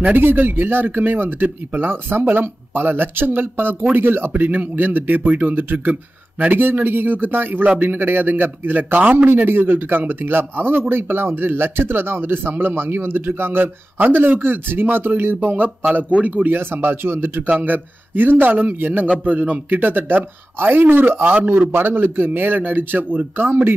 நடிகைகள் எல்லாருக்குமே வந்துட்டு இப்பெல்லாம் சம்பளம் பல லட்சங்கள் பல கோடிகள் அப்படின்னு உயர்ந்துட்டே போயிட்டு வந்துட்டு இருக்கு நடிகர் நடிகைகளுக்கு தான் இவ்வளோ அப்படின்னு கிடையாதுங்க. இதில் காமெடி நடிகர்கள் இருக்காங்க பார்த்தீங்களா அவங்க கூட இப்போல்லாம் வந்துட்டு லட்சத்தில் தான் வந்துட்டு சம்பளம் வாங்கி வந்துட்டு இருக்காங்க அந்த அளவுக்கு சினிமா துறையில் இருப்பவங்க பல கோடி கோடியாக சம்பாதிச்சு வந்துட்டு இருக்காங்க இருந்தாலும் என்னங்க பிரயோஜனம்? கிட்டத்தட்ட ஐநூறு ஆறுநூறு படங்களுக்கு மேலே நடித்த ஒரு காமெடி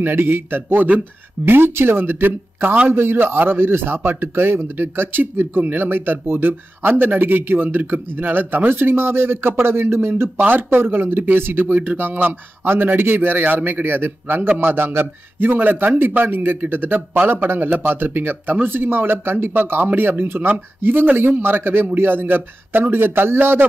நடிகை தற்போது பீச்சில் வந்துட்டு கால் வயிறு அரை வயிறு சாப்பாட்டுக்கே வந்துட்டு கட்சி விற்கும் நிலைமை தற்போது அந்த நடிகைக்கு வந்திருக்கு. இதனால தமிழ் சினிமாவே வைக்கப்பட வேண்டும் என்று பார்ப்பவர்கள் வந்துட்டு பேசிட்டு போயிட்டு இருக்காங்களாம் அந்த நடிகை வேற யாருமே கிடையாது. ரங்கம்மா தாங்க. இவங்களை கண்டிப்பா நீங்க கிட்டத்தட்ட பல படங்கள்ல பார்த்துருப்பீங்க. தமிழ் சினிமாவில் கண்டிப்பா காமெடி அப்படின்னு சொன்னா இவங்களையும் மறக்கவே முடியாதுங்க. தன்னுடைய தள்ளாத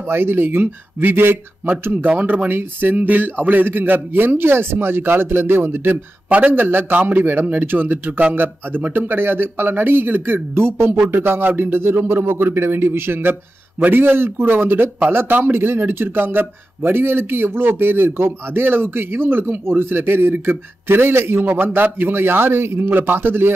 வயதிலேயும் விவேக் மற்றும் கவுண்டர்மணி செந்தில் அவ்வளவு எதுக்குங்க? எம்ஜிஆர் சிமாஜி காலத்திலேருந்தே வந்துட்டு படங்கள்ல காமெடி வேடம் நடிச்சு வந்துட்டு இருக்காங்க அது அது மட்டும் கிடையாது பல நடிகைகளுக்கு டூப்பம் போட்டிருக்காங்க அப்படின்றது ரொம்ப ரொம்ப குறிப்பிட வேண்டிய விஷயங்க. வடிவேல் கூட வந்துட்டு பல காமெடிகளில் நடிச்சிருக்காங்க. வடிவேலுக்கு எவ்வளோ பேர் இருக்கோ அதே அளவுக்கு இவங்களுக்கும் ஒரு சில பேர் இருக்கு. திரையில இவங்க வந்தால் இவங்க யாரு இவங்களை பார்த்ததுலையே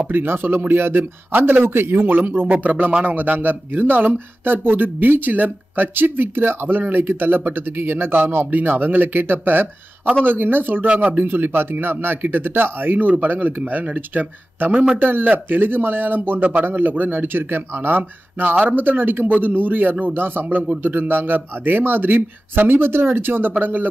அப்படின்லாம் சொல்ல முடியாது. அந்த அளவுக்கு இவங்களும் ரொம்ப பிரபலமானவங்க தாங்க. இருந்தாலும் தற்போது பீச்சில் கட்சி விற்கிற அவல நிலைக்கு தள்ளப்பட்டதுக்கு என்ன காரணம் அப்படின்னு அவங்கள கேட்டப்ப அவங்க என்ன சொல்றாங்க அப்படின்னு சொல்லி பார்த்தீங்கன்னா நான் கிட்டத்தட்ட ஐநூறு படங்களுக்கு மேலே நடிச்சிட்டேன். தமிழ் மட்டும் இல்லை தெலுங்கு மலையாளம் போன்ற படங்களில் கூட நடிச்சிருக்கேன். ஆனால் நான் ஆரம்பத்தில் நடிக்கும்போது நூறு இரநூறு தான் சம்பளம் கொடுத்துட்டு இருந்தாங்க. அதே மாதிரி சமீபத்தில் நடித்து வந்த படங்களில்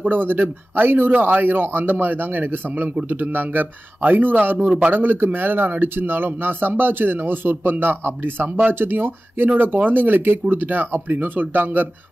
கூட வந்துட்டு ஐநூறு ஆயிரம் அந்த மாதிரி தாங்க எனக்கு சம்பளம் கொடுத்துட்டு இருந்தாங்க. ஐநூறு அறுநூறு படங்களுக்கு மேலே நான் நடிச்சிருந்தாலும் நான் சம்பாதிச்சது என்னவோ சொற்பந்தான். அப்படி சம்பாதிச்சதையும் என்னோட குழந்தைங்களுக்கே கொடுத்துட்டேன் அப்படின்னு சொல்லிட்டாங்க.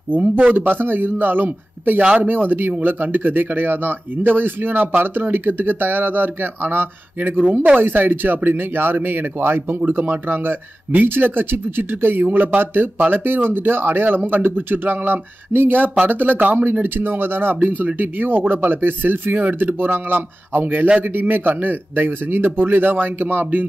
ஒம்பது பசங்க இருந்தாலும் இப்போ யாருமே வந்துட்டு இவங்கள கண்டுக்கதே கிடையாதான். இந்த வயசுலையும் நான் படத்தில் நடிக்கிறதுக்கு தயாராக தான் இருக்கேன். ஆனால் எனக்கு ரொம்ப வயசாயிடுச்சு அப்படின்னு யாருமே எனக்கு வாய்ப்பும் கொடுக்க மாட்டாங்க பீச்சில் கட்சி பிடிச்சிட்டு இருக்க இவங்கள பார்த்து பல பேர் வந்துட்டு அடையாளமும் கண்டுபிடிச்சிட்றாங்களாம். நீங்கள் படத்தில் காமெடி நடிச்சிருந்தவங்க தானே அப்படின்னு சொல்லிட்டு இவங்க கூட பல பேர் செல்ஃபியும் எடுத்துகிட்டு போகிறாங்களாம் அவங்க எல்லாருக்கிட்டையுமே கண்ணு தயவு செஞ்சு இந்த பொருளை தான் வாங்கிக்கமா அப்படின்னு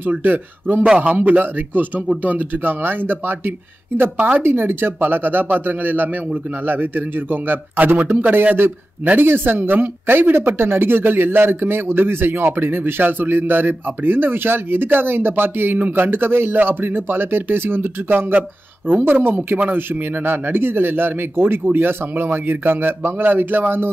சொல்லிட்டு ரொம்ப ஹம்புலாக ரிக்வஸ்ட்டும் கொடுத்து வந்துட்டு இருக்காங்களாம் இந்த பாட்டி. இந்த பாட்டி நடித்த பல கதாபாத்திரங்கள் எல்லாமே உங்களுக்கு நல்லாவே தெரிஞ்சிருக்கோங்க. அது மட்டும் கிடையாது நடிகர் சங்கம் கைவிடப்பட்ட நடிகர்கள் எல்லாருக்குமே உதவி செய்யும் அப்படின்னு விஷால் சொல்லியிருந்தாரு. அப்படி இருந்த விஷால் எதுக்காக இந்த பார்ட்டியை இன்னும் கண்டுக்கவே இல்லை அப்படின்னு பல பேர் பேசி வந்துட்டு இருக்காங்க ரொம்ப ரொம்ப முக்கியமான விஷயம் என்னன்னா நடிகர்கள் எல்லாருமே கோடி கோடியாக சம்பளம் வாங்கியிருக்காங்க. பங்களா வீட்டில் வாழ்ந்து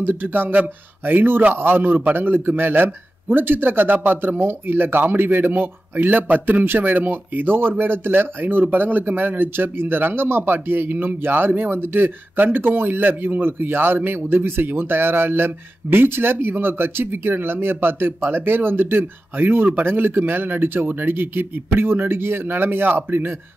வந்துட்டு இருக்காங்க ஐநூறு ஆறுநூறு படங்களுக்கு மேலே குணச்சித்திர கதாபாத்திரமோ இல்லை காமெடி வேடமோ இல்லை பத்து நிமிஷம் வேடமோ? ஏதோ ஒரு வேடத்தில் ஐநூறு படங்களுக்கு மேலே நடித்த இந்த ரங்கம்மா பாட்டியை இன்னும் யாருமே வந்துட்டு கண்டுக்கவும் இல்லை. இவங்களுக்கு யாருமே உதவி செய்யவும் தயாராக இல்லை. பீச்சில் இவங்க கட்சி விற்கிற நிலைமையை பார்த்து பல பேர் வந்துட்டு ஐநூறு படங்களுக்கு மேலே நடித்த ஒரு நடிகைக்கு இப்படி ஒரு நடிகை நிலைமையா அப்படின்னு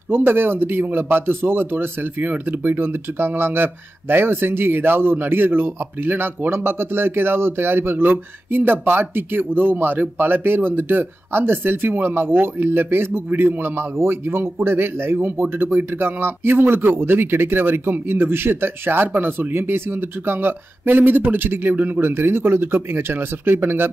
ரொம்பவே வந்துட்டு இவங்களை பார்த்து சோகத்தோட செல்ஃபியும் எடுத்துகிட்டு போயிட்டு வந்துட்டு இருக்காங்களாங்க. தயவு செஞ்சு ஏதாவது ஒரு நடிகர்களோ அப்படி இல்லைனா கோடம்பாக்கத்தில் இருக்க ஏதாவது ஒரு தயாரிப்பர்களோ இந்த பாட்டிக்கு உதவுமாறு பல பேர் வந்துட்டு அந்த செல்ஃபி மூலமாக மூலமாகவோ இல்லை ஃபேஸ்புக் வீடியோ மூலமாகவோ இவங்க கூடவே லைவும் போட்டுட்டு போயிட்டு இருக்காங்களாம் இவங்களுக்கு உதவி கிடைக்கிற வரைக்கும் இந்த விஷயத்தை ஷேர் பண்ண சொல்லியும் பேசி வந்துட்டு இருக்காங்க மேலும் இது போல செய்திகளை உடனுக்குடன் தெரிந்து கொள்வதற்கும் எங்கள் சேனலை சப்ஸ்கிரைப் பண்ணுங்க.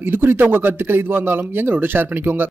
இது குறித்த உங்க கருத்துக்கள் எதுவாக இருந்தாலும் எங்களோட ஷேர் பண்ணிக்கோங்க.